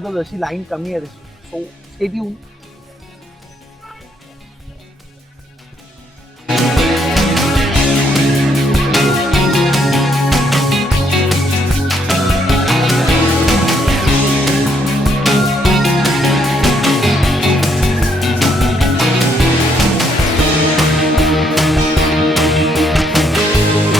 धावत जशी लाईन कमी आहे तशी सो स्टेट येऊन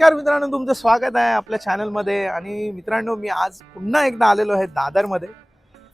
नमस्कार मित्रांनो तुमचं स्वागत आहे आपल्या चॅनलमध्ये आणि मित्रांनो मी आज पुन्हा एकदा आलेलो आहे दादरमध्ये.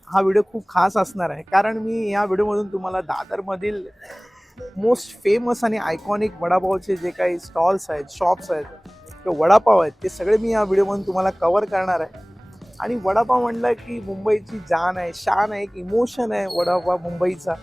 हा व्हिडिओ खूप खास असणार आहे. कारण मी या व्हिडिओमधून तुम्हाला दादरमधील मोस्ट फेमस आणि आयकॉनिक वडापावचे जे काही स्टॉल्स आहेत शॉप्स आहेत किंवा वडापाव आहेत ते सगळे मी या व्हिडिओमधून तुम्हाला कवर करणार आहे. आणि वडापाव म्हणलं की मुंबईची जान आहे शान आहे एक इमोशन आहे वडापाव मुंबईचा.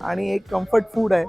आणि एक कम्फर्ट फूड आहे.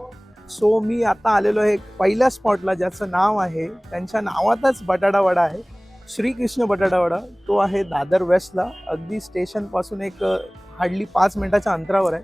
सो मी आता आलेलो आहे पहिल्या स्पॉटला ज्याचं नाव आहे त्यांच्या नावातच बटाटा वडा आहे. श्रीकृष्ण बटाटा वडा. तो आहे दादर वेस्टला. अगदी स्टेशनपासून एक हार्डली पाच मिनिटाच्या अंतरावर आहे.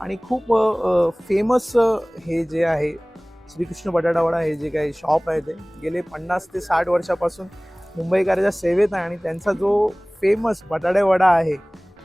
आणि खूप फेमस हे जे आहे श्रीकृष्ण बटाटा वडा हे जे काही शॉप आहे ते. गेले पन्नास ते साठ वर्षापासून मुंबईकरांच्या सेवेत आहे आणि त्यांचा जो फेमस बटाटे वडा आहे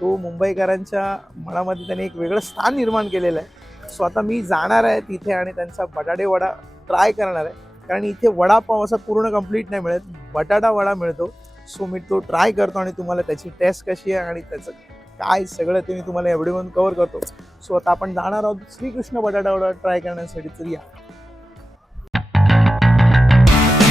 तो मुंबईकरांच्या मनामध्ये त्यांनी एक वेगळं स्थान निर्माण केलेलं आहे. सो आता मी जाणार आहे तिथे आणि त्यांचा बटाटे वडा ट्राय करणार आहे. कारण इथे वडापाव असा पूर्ण कंप्लीट नाही मिळत. बटाटा वडा मिळतो. सो मी तो ट्राय करतो आणि तुम्हाला त्याची टेस्ट कशी आहे आणि त्याचं काय सगळं ते मी तुम्हाला एवढे म्हणून कवर करतो. सो आता आपण जाणार आहोत. श्रीकृष्ण बटाटा वडा ट्राय करण्यासाठी तर या.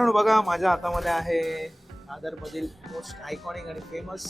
मित्रांनो बघा माझ्या हातामध्ये आहे दादरमधील मोस्ट आयकॉनिक आणि फेमस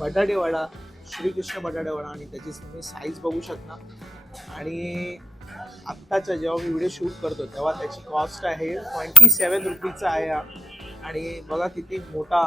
बटाटेवाडा श्रीकृष्ण बटाटेवाडा आणि त्याची तुम्ही साईज बघू शकता. आणि आत्ताचा जेव्हा मी व्हिडिओ शूट करतो तेव्हा त्याची कॉस्ट आहे ट्वेंटी सेवन रुपीजचा आहे हा. आणि बघा किती मोठा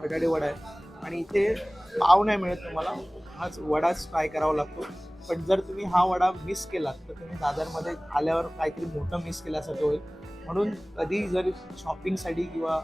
बटाटेवडा आहे. आणि इथे पाव नाही मिळत तुम्हाला हाच वडाच ट्राय करावा लागतो. पण जर तुम्ही हा वडा मिस केलात तर तुम्ही दादरमध्ये आल्यावर काहीतरी मोठं मिस केल्यासारखं होईल. म्हणून कधी जर शॉपिंगसाठी किंवा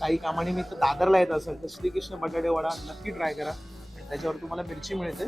काही कामानिमित्त दादरला येत असेल तर श्रीकृष्ण बटाटे वडा नक्की ट्राय करा. आणि त्याच्यावर तुम्हाला मिरची मिळते.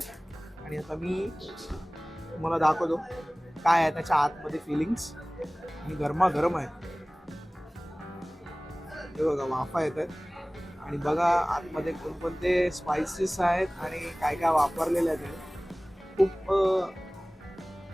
आणि आता मी तुम्हाला दाखवतो काय आहे त्याच्या आतमध्ये फिलिंग्स आणि गरमा गरम आहे. हे बघा वाफा येत आहेत आणि बघा आतमध्ये कोणकोणते स्पायसेस आहेत आणि काय काय वापरलेले आहेत. खूप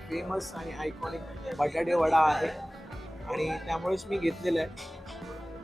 फेमस आणि आयकॉनिक बटाटे वडा आहे. आणि त्यामुळेच मी घेतलेलं आहे.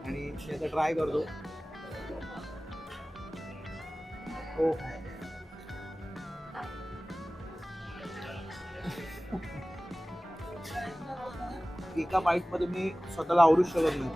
आणि मी आता ट्राय करतो. हो. एका बाईटमध्ये मी स्वतःला आवरूच शकत नाही.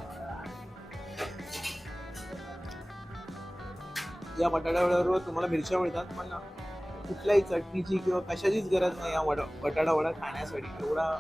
या बटाट्याबरोबर तुम्हाला मिरच्या मिळतात पण कुठल्याही चटणीची किंवा कशाचीच गरज नाही या वडा बटाटा वडा खाण्यासाठी. एवढा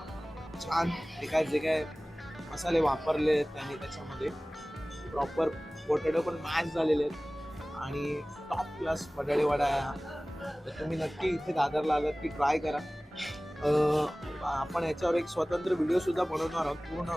छान जे काय जे काय मसाले वापरले आहेत त्यांनी त्याच्यामध्ये प्रॉपर पोटॅटो पण मॅच झालेले आहेत. आणि टॉप क्लास बटाटे वडा. तर तुम्ही नक्की इथे दादरला आलात की ट्राय करा. आपण याच्यावर एक स्वतंत्र व्हिडिओसुद्धा बनवणार आहोत. पूर्ण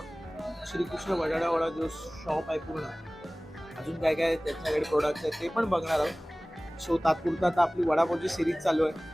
श्रीकृष्ण बटाटा वडा जो शॉप आहे पूर्ण. अजून काय काय त्याच्याकडे प्रोडक्ट्स आहेत ते पण बघणार आहोत. सो तात्पुरता आता आपली वडापावची सिरीज चालू आहे.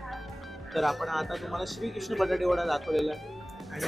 तर आपण आता तुम्हाला श्रीकृष्ण बटाटे वडा दाखवलेला आहे. आणि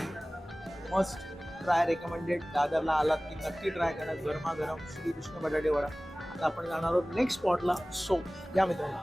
मस्ट ट्राय रेकमेंडेड दादरला आलात की नक्की ट्राय करा. गरमागरम श्रीकृष्ण बटाटे वडा. आता आपण जाणार आहोत नेक्स्ट स्पॉटला सो या मित्रांनो.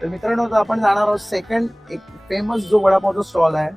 तर मित्रांनो आपण जाणार आहोत सेकंड एक फेमस जो वडापावचा स्टॉल आहे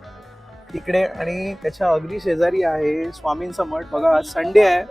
तिकडे आणि त्याच्या अगदी शेजारी आहे स्वामींचा मठ. बघा आज संडे आहे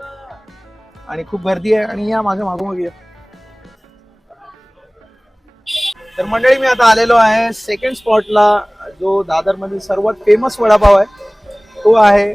आणि खूप गर्दी आहे आणि या माझ्या मागोमाग या तर मंडळी मी आता आलेलो आहे सेकंड स्पॉटला जो दादर मधील सर्वात फेमस वडापाव आहे तो आहे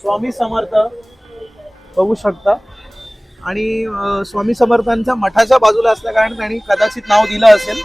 स्वामी समर्थ. बघू शकता. आणि स्वामी समर्थांच्या मठाच्या बाजूला असल्या कारण त्यांनी कदाचित नाव दिलं असेल.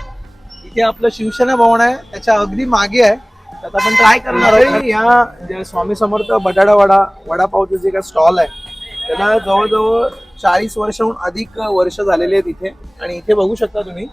इथे आपलं शिवसेना भवन आहे त्याच्या अगदी मागे आहे. त्यात आता आपण ट्राय करणार आहे या जे स्वामी समर्थ बटाटा वडा वडापावचं जे काय स्टॉल आहे त्याला जवळजवळ चाळीस वर्षाहून अधिक वर्ष झालेले आहेत इथे. आणि इथे बघू शकता तुम्ही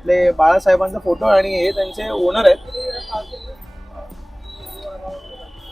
आपले बाळासाहेबांचा फोटो आणि हे त्यांचे ओनर आहेत.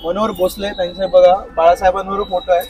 मनोहर भोसले त्यांचे बघा बाळासाहेबांवर फोटो आहे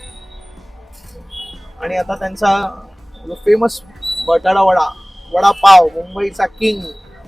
आणि आता त्यांचा फेमस बटाडा वडा वडापाव मुंबईचा किंग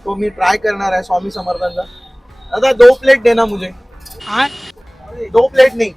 तो मी ट्राय करणार आहे स्वामी समर्थांचा. दादा दो प्लेट देना मुझे. दो प्लेट नाही.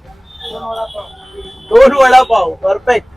दोन वडापाव. परफेक्ट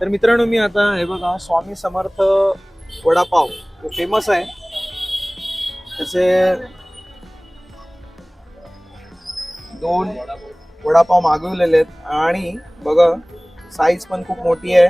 तर मित्रांनो मी आता हे बघा स्वामी समर्थ वडापाव. तो फेमस आहे. त्याचे दोन वडापाव मागवलेले आहेत. आणि बघा साईज पण खूप मोठी आहे.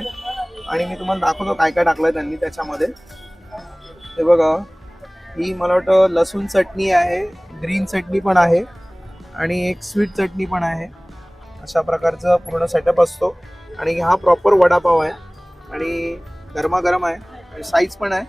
आणि मी तुम्हाला दाखवतो काय काय टाकलंय त्यांनी त्याच्यामध्ये. हे बघा ही मला वाटतं लसूण चटणी आहे ग्रीन चटणी पण आहे आणि एक स्वीट चटणी पण आहे. अशा प्रकारचा पूर्ण सेटअप असतो. आणि हा प्रॉपर वडापाव आहे. आणि गरमागरम आहे. साईज पण आहे.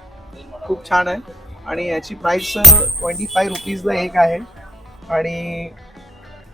खूप छान आहे. आणि याची प्राईस ट्वेंटी फाय रुपीजला एक आहे. आणि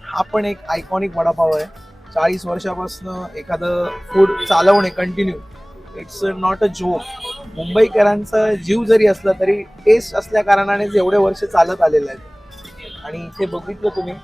हा पण एक आयकॉनिक वडापाव आहे. चाळीस वर्षापासून एखादं फूड चालवणे continue it's not a joke मुंबईकरांचा जीव जरी असला तरी टेस्ट असल्या कारणाने एवढे वर्ष चालत आलेले आहेत. आणि इथे बघितलं तुम्ही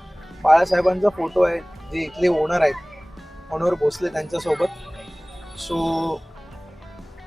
बाळासाहेबांचा फोटो आहे जे इथले ओनर आहेत मनोहर भोसले त्यांच्यासोबत. सो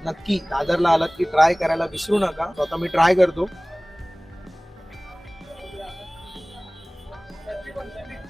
नक्की दादरला आलात की ट्राय करायला विसरू नका. स्वतः मी ट्राय करतो.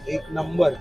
एक नंबर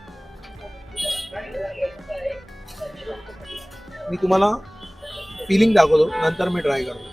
मी तुम्हाला फिलिंग दाखवतो. नंतर मी ट्राय करतो.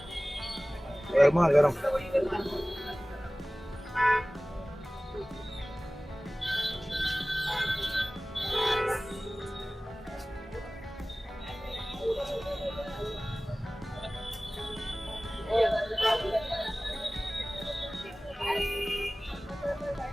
गरमा गरम.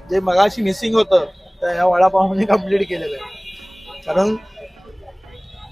जे मगाशी मिसिंग होतं त्या या वडापावने कंप्लीट केलेलं आहे. कारण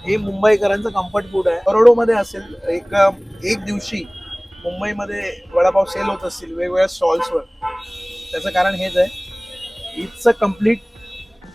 हे मुंबईकरांचं कम्फर्ट फूड आहे. करोडोमध्ये असेल एक एक दिवशी मुंबईमध्ये वडापाव सेल होत असतील वेगवेगळ्या स्टॉल्सवर त्याचं कारण हेच आहे. इथचं कंप्लीट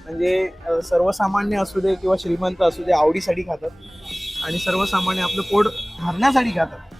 म्हणजे सर्वसामान्य असू दे किंवा श्रीमंत असू दे आवडीसाठी खातात. आणि सर्वसामान्य आपलं पोट भरण्यासाठी खातात.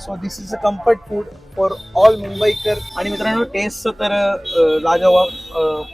So this is a comfort food for all Mumbaikar आणि मित्रांनो टेस्टचं तर अं, लाजवाब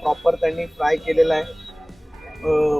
प्रॉपर त्यांनी फ्राय केलेलं आहे.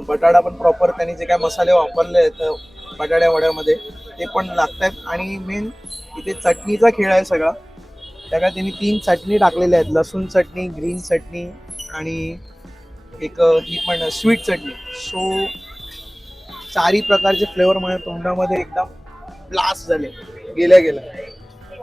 बटाटा पण प्रॉपर त्यांनी जे काय मसाले वापरले आहेत बटाट्या वड्यामध्ये ते पण लागतात आणि मेन इथे चटणीचा खेळ आहे सगळा. त्या काय त्यांनी तीन चटणी टाकलेल्या आहेत. लसूण चटणी ग्रीन चटणी आणि एक ही पण स्वीट चटणी. सो चारी प्रकारचे फ्लेवर माझ्या तोंडामध्ये एकदम ब्लास्ट झाले. गेल्या गेल्या.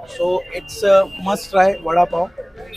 So it's must try vada pav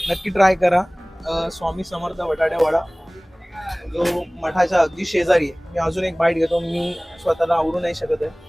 नक्की ट्राय करा. स्वामी समर्थ बटाट्या वडा. जो मठाच्या अगदी शेजारी आहे. मी अजून एक बाईट घेतो. मी स्वतःला आवरू नाही शकत आहे.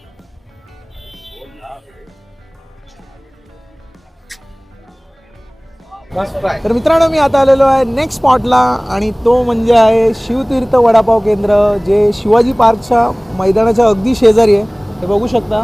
तर मित्रांनो मी आता आलेलो आहे नेक्स्ट स्पॉटला आणि तो म्हणजे आहे शिवतीर्थ वडापाव केंद्र जे शिवाजी पार्कच्या मैदानाच्या अगदी शेजारी आहे. हे बघू शकता.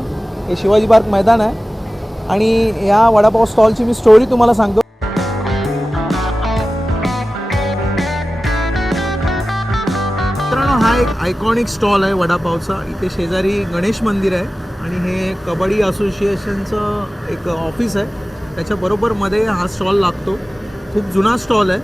हे शिवाजी पार्क मैदान आहे. आणि या वडापाव स्टॉलची मी स्टोरी तुम्हाला सांगतो. मित्रांनो हा एक आयकॉनिक स्टॉल आहे वडापावचा. इथे शेजारी गणेश मंदिर आहे आणि हे कबड्डी असोसिएशनचं एक ऑफिस आहे. त्याच्याबरोबरमध्ये हा स्टॉल लागतो. खूप जुना स्टॉल आहे.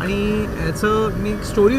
आणि याचं मी स्टोरी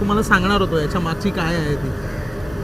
तुम्हाला सांगणार होतो याच्या मागची काय आहे ती.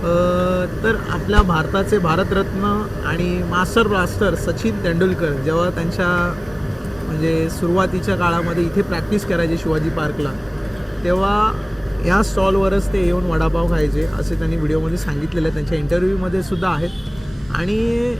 तर आपल्या भारताचे भारतरत्न आणि मास्टर ब्लास्टर सचिन तेंडुलकर जेव्हा त्यांच्या म्हणजे सुरुवातीच्या काळामध्ये इथे प्रॅक्टिस करायचे शिवाजी पार्कला तेव्हा या स्टॉलवरच ते येऊन वडापाव खायचे असे त्यांनी व्हिडिओमध्ये सांगितलेलं आहे त्यांच्या इंटरव्ह्यूमध्ये सुद्धा आहेत. आणि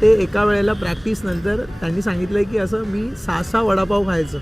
ते एका वेळेला प्रॅक्टिसनंतर त्यांनी सांगितलं आहे की असं मी सहा सहा वडापाव खायचं.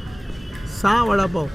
सहा वडापाव.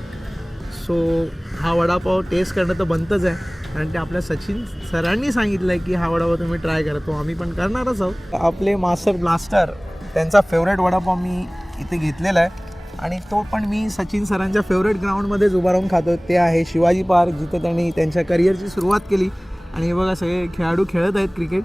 सो हा वडापाव टेस्ट करणं तर बनतंच आहे. कारण ते आपल्या सचिन सरांनी सांगितलं आहे की हा वडापाव तुम्ही ट्राय करतो आम्ही पण करणारच आहोत. आपले मास्टर ब्लास्टर त्यांचा फेवरेट वडापाव मी इथे घेतलेला आहे. आणि तो पण मी सचिन सरांच्या फेवरेट ग्राउंडमध्येच उभा राहून खातो. ते आहे शिवाजी पार्क जिथे त्यांनी त्यांच्या करिअरची सुरुवात केली. आणि हे बघा सगळे खेळाडू खेळत आहेत क्रिकेट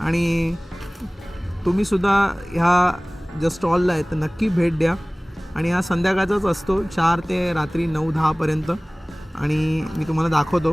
आणि तुम्हीसुद्धा ह्या ज्या स्टॉलला आहे तर नक्की भेट द्या. आणि हा संध्याकाळचाच असतो चार ते रात्री नऊ दहापर्यंत आणि मी तुम्हाला दाखवतो.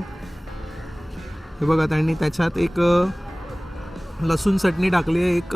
हे बघा त्यांनी त्याच्यात एक लसूण चटणी टाकली आहे एक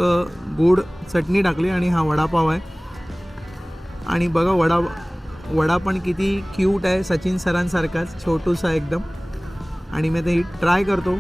गोड चटणी टाकली आणि हा वडापाव आहे. आणि बघा वडा वडा पण किती क्यूट आहे सचिन सरांसारखाच छोटूसा एकदम. आणि मी ते ट्राय करतो.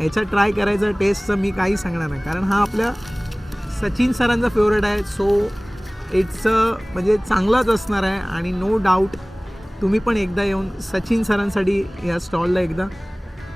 याचा ट्राय करायचं टेस्टचं मी काही सांगणार नाही. कारण हा आपल्या सचिन सरांचा फेवरेट आहे. सो इट्स म्हणजे चांगलाच असणार आहे. आणि नो डाऊट तुम्ही पण एकदा येऊन सचिन सरांसाठी या स्टॉलला एकदा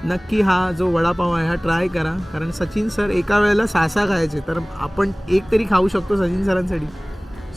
नक्की हा जो वडापाव आहे हा ट्राय करा. कारण सचिन सर एका वेळेला सहा खायचे. तर आपण एक तरी खाऊ शकतो सचिन सरांसाठी.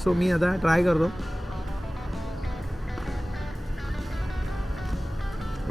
सो मी आता ट्राय करतो.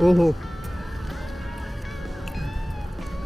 ओ हो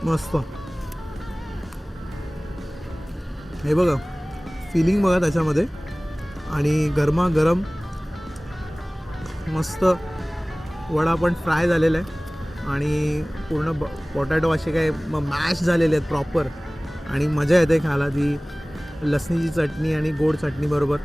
मस्त. हे बघा. फिलिंग बघा त्याच्यामध्ये. आणि गरमागरम मस्त वडा पण फ्राय झालेला आहे. आणि पूर्ण ब पोटॅटो असे काय मॅश झालेले आहेत प्रॉपर आणि मजा येते खायला ती लसणीची चटणी आणि गोड चटणीबरोबर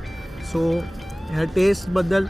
सो ह्या टेस्टबद्दल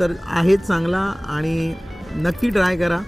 तर आहेच चांगला आणि नक्की ट्राय करा.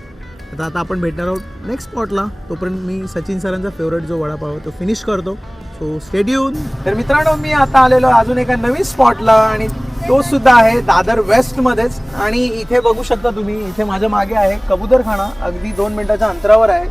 आता आता आपण भेटणार आहोत नेक्स्ट स्पॉटला तोपर्यंत मी सचिन सरांचा फेवरेट जो वडापाव आहे तो फिनिश करतो. सो स्टेडियम तर मित्रांनो मी आता आलेलो अजून एका नवीन स्पॉटला आणि तो सुद्धा आहे दादर वेस्टमध्येच. आणि इथे बघू शकता तुम्ही इथे माझ्या मागे आहे कबूतरखाना अगदी दोन मिनिटाच्या अंतरावर आहे.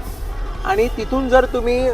आणि तिथून जर तुम्ही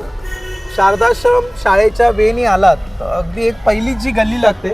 शारदाश्रम शाळेच्या वेनी आलात तर अगदी एक पहिली जी गल्ली लागते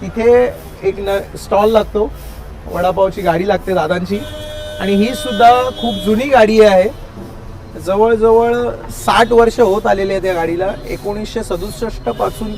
तिथे एक न स्टॉल लागतो. वडापावची गाडी लागते दादांची. आणि ही सुद्धा खूप जुनी गाडी आहे. जवळजवळ साठ वर्ष होत आलेली आहे त्या गाडीला. एकोणीसशे सदुसष्टपासून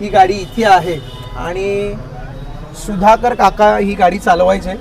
ही गाडी इथे आहे. आणि सुधाकर काका ही गाडी चालवायचे.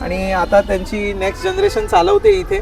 आणि आता त्यांची नेक्स्ट जनरेशन चालवते इथे.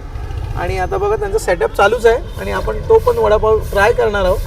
आणि आता बघा त्यांचा सेटअप चालूच आहे. आणि आपण तो पण वडापाव ट्राय करणार आहोत.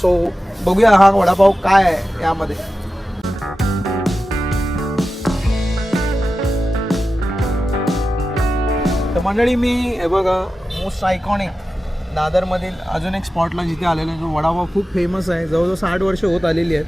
सो बघूया हा वडापाव काय आहे यामध्ये. तर मंडळी मी हे बघा मोस्ट आयकॉनिक दादरमधील अजून एक स्पॉटला जिथे आलेलं आहे. जो वडापाव खूप फेमस आहे. जवळजवळ साठ वर्ष होत आलेली आहेत.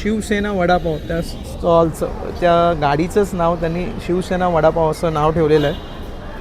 शिवसेना वडापाव त्या स्टॉलचं त्या गाडीचंच नाव त्यांनी शिवसेना वडापाव असं नाव ठेवलेलं आहे.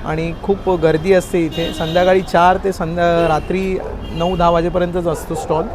आणि खूप गर्दी असते इथे. संध्याकाळी चार ते संध्या रात्री नऊ दहा वाजेपर्यंतच असतो स्टॉल.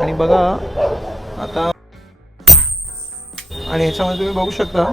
आणि बघा आता आणि ह्याच्यामध्ये तुम्ही बघू शकता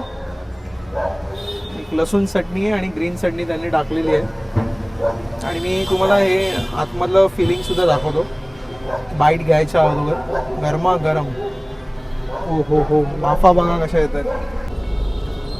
एक लसूण चटणी आहे आणि ग्रीन चटणी त्यांनी टाकलेली आहे. आणि मी तुम्हाला हे आतमधलं फिलिंग सुद्धा दाखवतो. बाईट घ्यायच्या अगोदर. गरमा गरम हो हो हो. माफा बघा कशा येतात?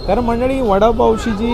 कारण मंडळी वडापावची जी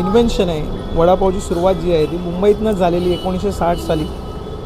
इन्व्हेन्शन आहे वडापावची सुरुवात जी आहे ती मुंबईतनंच झालेली एकोणीसशे साठ साली.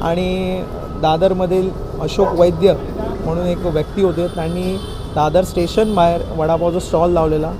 आणि दादरमधील अशोक वैद्य म्हणून एक व्यक्ती होते त्यांनी दादर स्टेशन बाहेर वडापावचा स्टॉल लावलेला.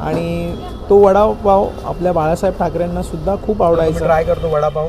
आणि तो वडापाव आपल्या बाळासाहेब ठाकरेंना सुद्धा खूप आवडायचा. ट्राय करतो वडापाव.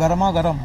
गरमा गरम.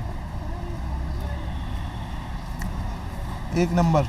एक नंबर.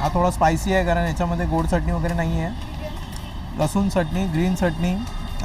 हा थोडा स्पायसी आहे कारण याच्यामध्ये गोड चटणी वगैरे नाही आहे लसूण चटणी ग्रीन चटणी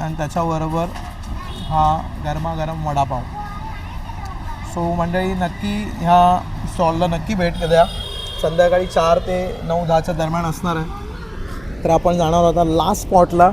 आणि त्याच्याबरोबर हा गरमागरम वडापाव. सो मंडळी नक्की ह्या स्टॉलला नक्की भेट द्या. संध्याकाळी चार ते नऊ दहाच्या दरम्यान असणार आहे. तर आपण जाणार होता लास्ट स्पॉटला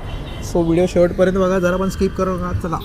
सो व्हिडिओ शेवटपर्यंत बघा. जरा पण स्किप करू नका. चला.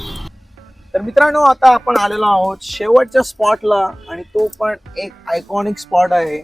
तर मित्रांनो आता आपण आलेलो आहोत शेवटच्या स्पॉटला आणि तो पण एक आयकॉनिक स्पॉट आहे.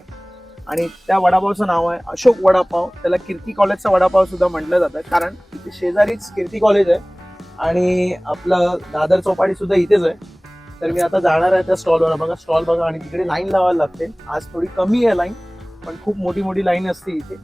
आणि त्या वडापावचं नाव आहे अशोक वडापाव. त्याला कीर्ती कॉलेजचा वडापाव सुद्धा म्हटलं जातं कारण इथे शेजारीच कीर्ती कॉलेज आहे. आणि आपलं दादर चौपाटी सुद्धा इथेच आहे. तर मी आता जाणार आहे त्या स्टॉलवर बघा स्टॉल बघा आणि तिकडे लाईन लावायला लागते. आज थोडी कमी आहे लाईन पण खूप मोठी मोठी लाईन असते इथे.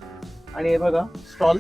आणि हे बघा स्टॉल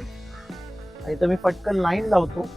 आणि तर मी पटकन लाईन लावतो.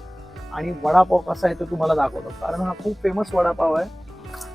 आणि वडापाव कसा आहे तो तुम्हाला दाखवतो. कारण हा खूप फेमस वडापाव आहे.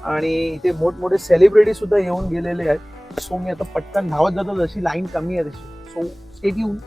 आणि इथे मोठमोठे सेलिब्रिटी सुद्धा येऊन गेलेले आहेत. सो मी आता पटकन धावत जातो. जशी लाईन कमी आहे तशी. सो स्टेट येऊन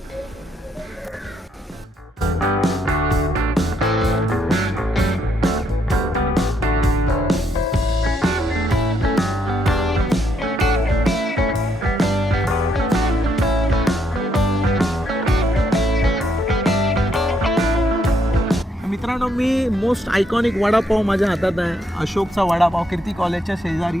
आयकॉनिक वडापाव माझ्या हातात आहे. अशोकचा वडापाव कीर्ती कॉलेजच्या शेजारी.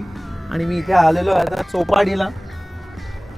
आणि मी इथे आलेलो आहे आता चोपाडीला.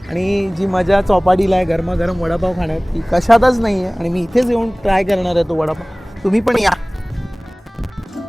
आणि जी मजा चौपाटीला आहे गरमागरम वडापाव खाण्यात ती कशातच नाही आहे आणि मी इथेच येऊन ट्राय करणार आहे तो वडापाव. तुम्ही पण या.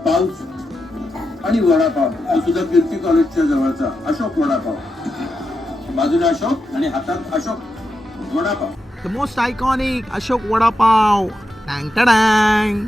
पाऊस आणि वडापाव. सुद्धा कीर्ती कॉलेजच्या जवळचा अशोक वडापाव. बाजूला अशोक आणि हातात Ashok vada pav. The most iconic Ashok vada pav. टँग टँग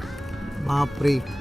बापरे.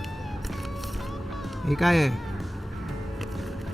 हे काय आहे?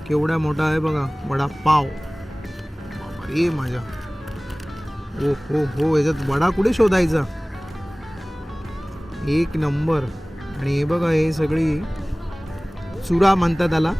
केवढा मोठा आहे बघा वडापाव. ए माझ्या. ओ हो हो याच्यात वडा कुठे शोधायचा? एक नंबर. आणि हे बघा हे सगळी चुरा म्हणतात त्याला.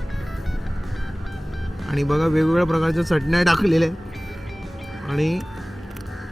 आणि बघा वेगवेगळ्या प्रकारच्या चटण्या टाकलेल्या आहेत. आणि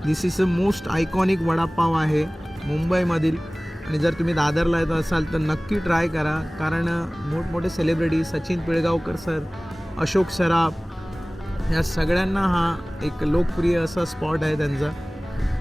this is a most iconic vada pav आहे मुंबईमधील. आणि जर तुम्ही दादरला येत असाल तर नक्की ट्राय करा. कारण मोठमोठे सेलिब्रिटी सचिन पिळगावकर सर अशोक सराफ या सगळ्यांना हा एक लोकप्रिय असा स्पॉट आहे त्यांचा.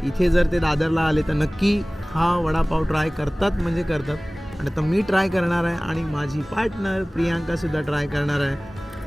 इथे जर ते दादरला आले तर नक्की हा वडापाव ट्राय करतात म्हणजे करतात. आणि आता मी ट्राय करणार आहे आणि माझी पार्टनर प्रियांकासुद्धा ट्राय करणार आहे.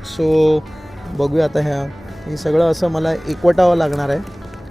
सो बघूया आता ह्या. हे सगळं असं मला एकवटावं लागणार आहे.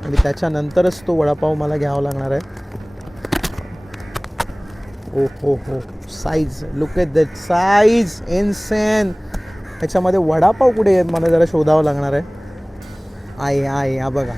आणि त्याच्यानंतरच तो वडापाव मला घ्यावा लागणार आहे. ओ हो हो. Size look at that size insane ह्याच्यामध्ये वडापाव कुठे आहेत? मला जरा शोधावं लागणार आहे. आहे आहे हा बघा.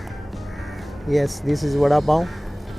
Yes this is vada pav.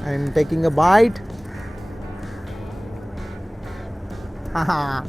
I am taking a bite हा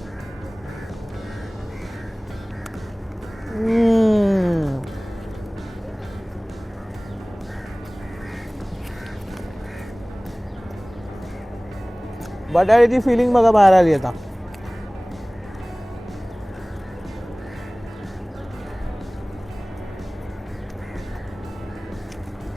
बटाट्याची फिलिंग बघा बाहेर आली आता.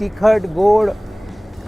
तिखट गोड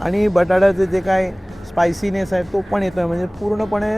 आणि बटाट्याचे जे काय स्पायसीनेस आहे तो पण येतो म्हणजे पूर्णपणे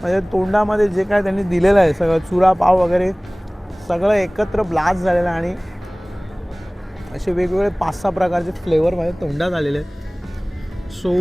म्हणजे तोंडामध्ये जे काय त्यांनी दिलेलं आहे सगळं चुरा पाव वगैरे सगळं एकत्र ब्लास्ट झालेलं आहे आणि असे वेगवेगळे पाच सहा प्रकारचे फ्लेवर माझ्या तोंडात आलेले आहेत. सो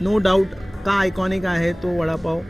नो डाऊट का आयकॉनिक आहे तो वडापाव.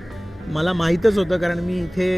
मला माहीतच होतं कारण मी इथे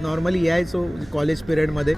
नॉर्मली यायचो कॉलेज पिरियडमध्ये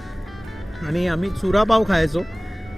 आणि आम्ही चुरापाव खायचो.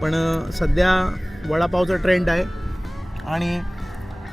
पण सध्या वडापावचा ट्रेंड आहे. आणि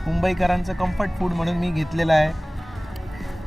मुंबईकरांचं कम्फर्ट फूड म्हणून मी घेतलेलं आहे.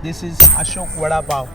This is Ashok vada pav.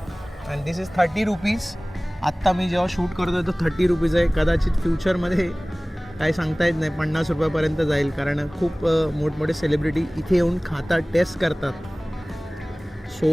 And this is thirty rupees आत्ता मी जेव्हा शूट करतो तर थर्टी रुपीज आहे. कदाचित फ्युचरमध्ये काय सांगता येत नाही पन्नास रुपयापर्यंत जाईल. कारण खूप मोठमोठे सेलिब्रिटी इथे येऊन खातात टेस्ट करतात. सो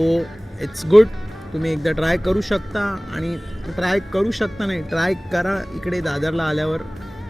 इट्स गुड तुम्ही एकदा ट्राय करू शकता आणि ट्राय करू शकता नाही ट्राय करा इकडे दादरला आल्यावर.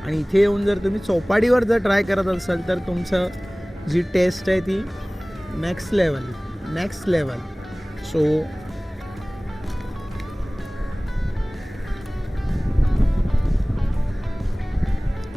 आणि इथे येऊन जर तुम्ही चौपाटीवर जर ट्राय करत असाल तर तुमचं जी टेस्ट आहे ती next level next level so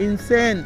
insane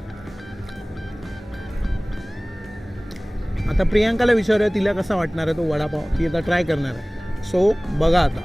आता प्रियांकाला विचारूया तिला कसा वाटणार आहे तो वडापाव? ती आता ट्राय करणार आहे. सो बघा आता.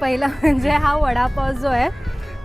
पहिला म्हणजे हा वडापाव जो आहे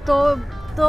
तो तो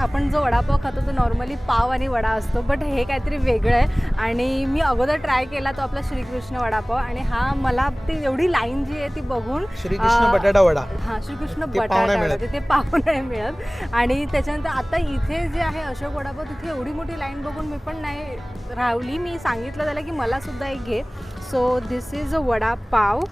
आपण जो वडापाव खातो तो नॉर्मली पाव आणि वडा असतो. बट हे काहीतरी वेगळं आहे. आणि मी अगोदर ट्राय केला तो आपला श्रीकृष्ण वडापाव. आणि हा मला ती एवढी लाईन जी आहे ती बघून श्रीकृष्ण बटाटा वडा. हा श्रीकृष्ण बटाटा. वडा, ते पाव नाही मिळत. आणि त्याच्यानंतर आता इथे जे आहे अशोक वडापाव तिथे एवढी मोठी लाईन बघून मी पण नाही राहली. मी सांगितलं त्याला की मला सुद्धा एक घे. So this is a vada pav.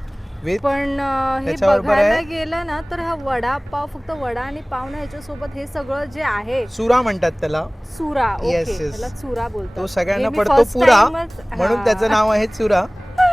पण अं, हे बघायला आहे- गेलं ना तर हा वडापाव फक्त वडा आणि पाव ना ह्याच्यासोबत हे सगळं जे आहे. चुरा म्हणतात त्याला. चुरा Yes, ओके. yes. त्याला चुरा बोलतो तो सगळ्यांना पडतो पुरा म्हणून त्याचं नाव आहे चुरा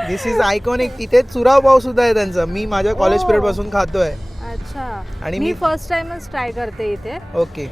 दिस इज आयकॉनिक तिथे चुरा पाव सुद्धा आहे त्यांचं. मी माझ्या कॉलेज Oh. पिरियडपासून खातोय. अच्छा. आणि मी मी- फर्स्ट टाइमच ट्राय करते इथे. ओके.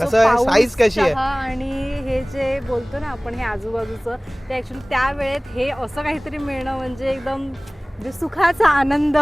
कसं आहे? Size कशी आहे? आणि हे जे बोलतो ना आपण हे आजूबाजूचं ते ऍक्च्युली त्या वेळेत हे असं काहीतरी मिळणं म्हणजे एकदम म्हणजे सुखाचा आनंद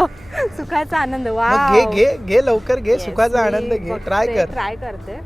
सुखाचा आनंद वा मग घे घे घे लवकर घे सुखाचा आनंद घे. ट्राय कर. ट्राय करते.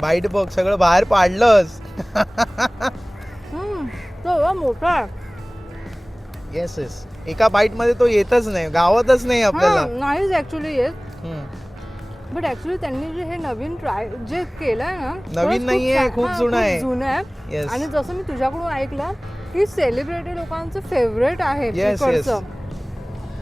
बाईट बघ सगळं बाहेर पाडलंस. हम्म, तो एवढा मोठा. आहे. येस येस एका बाईटमध्ये तो येतच नाही गावातच नाही आपल्याला. नाहीच ऍक्च्युली येत. हम्म. बट ऍक्च्युली त्यांनी जे हे नवीन ट्राय जे केलंय ना नवीन नाहीये, छान- खूप हा, जुनं आहे. जुनं आहे. Yes. आणि जसं मी तुझ्याकडून ऐकलं की सेलिब्रिटी लोकांचं फेवरेट आहे Yes, तिकडचं.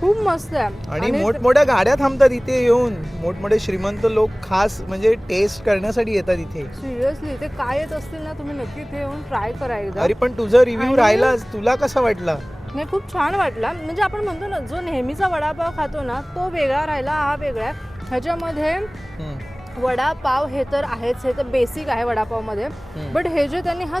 खूप मस्त आहे. आणि मोठमोठ्या गाड्या थांबतात इथे येऊन. मोठमोठे श्रीमंत लोक खास म्हणजे टेस्ट करण्यासाठी येतात इथे. सिरियसली ते काय येत असतील ना तुम्ही नक्की इथे येऊन ट्राय करा एकदा. अरे पण तुझं रिव्ह्यू आणि- राहिलाच. तुला कसा वाटला? नाही खूप छान वाटला. म्हणजे आपण म्हणतो ना जो नेहमीचा वडापाव खातो ना तो वेगळा राहिला हा वेगळा आहे. ह्याच्यामध्ये हम्म. वडापाव हे तर आहेच हे तर बेसिक आहे वडापावमध्ये. बट हे जे त्यांनी हा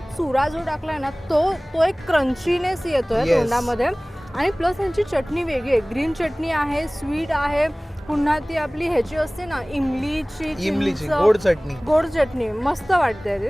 चुरा जो टाकलाय ना तो तो एक क्रंचीनेस येतोय Yes. तोंडामध्ये आणि प्लस त्यांची चटणी वेगळी आहे ग्रीन चटणी आहे स्वीट आहे पुन्हा ती आपली ह्याची असते ना इमलीची इमलीची चिंच, गोड चटणी. गोड चटणी मस्त वाटते ती.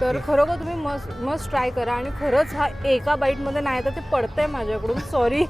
तर खरोखर तुम्ही मस्त मस्त ट्राय करा आणि खरंच हा एका बाईटमध्ये नाही तर ते पडतंय माझ्याकडून सॉरी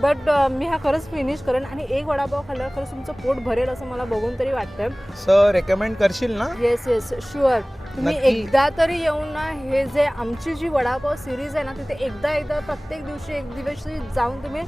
बट मी हा खरंच फिनिश करेन आणि एक वडापाव खाल्ल्यावर खरंच तुमचं पोट भरेल असं मला बघून तरी वाटतंय. सर रेकमेंड करशील ना? येस येस शुअर तुम्ही नक्की. एकदा तरी येऊन ना हे जे आमची जी वडापाव सिरीज आहे ना तिथे एकदा एकदा प्रत्येक दिवशी एक दिवस जाऊन तुम्ही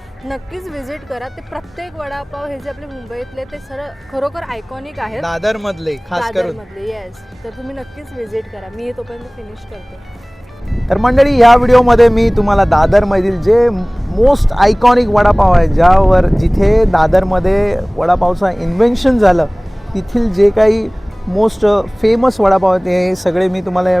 नक्कीच व्हिजिट करा. ते प्रत्येक वडापाव हे जे आपले मुंबईतले ते सर खरोखर आयकॉनिक आहेत. दादर मधले खास करून दादरमधले येस तर तुम्ही नक्कीच व्हिजिट करा. मी हे तोपर्यंत फिनिश करते. तर मंडळी या व्हिडिओमध्ये मी तुम्हाला दादरमधील जे मोस्ट आयकॉनिक वडापाव आहे ज्यावर जिथे दादरमध्ये वडापावचं इन्व्हेन्शन झालं तिथील जे काही मोस्ट फेमस वडापाव आहेत हे सगळे मी तुम्हाला या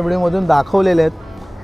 व्हिडिओमधून दाखवलेले आहेत.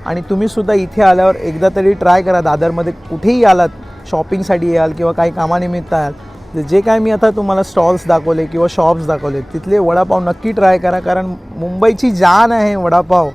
आणि तुम्हीसुद्धा इथे आल्यावर एकदा तरी ट्राय करा. दादरमध्ये कुठेही आलात शॉपिंगसाठी याल किंवा काही कामानिमित्त याल तर जे काय मी आता तुम्हाला स्टॉल्स दाखवले किंवा शॉप्स दाखवले तिथले वडापाव नक्की ट्राय करा कारण मुंबईची जान आहे वडापाव.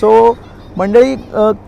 सो मंडळी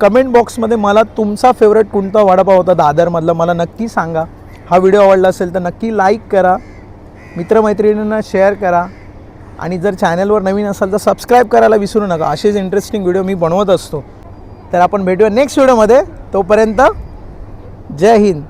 कमेंट बॉक्समध्ये मला तुमचा फेवरेट कोणता वडापाव होता दादरमधला मला नक्की सांगा. हा व्हिडिओ आवडला असेल तर नक्की लाईक करा. मित्रमैत्रिणींना शेअर करा. आणि जर चॅनलवर नवीन असाल तर सबस्क्राईब करायला विसरू नका. असेच इंटरेस्टिंग व्हिडिओ मी बनवत असतो. तर आपण भेटूया नेक्स्ट व्हिडिओमध्ये तोपर्यंत जय हिंद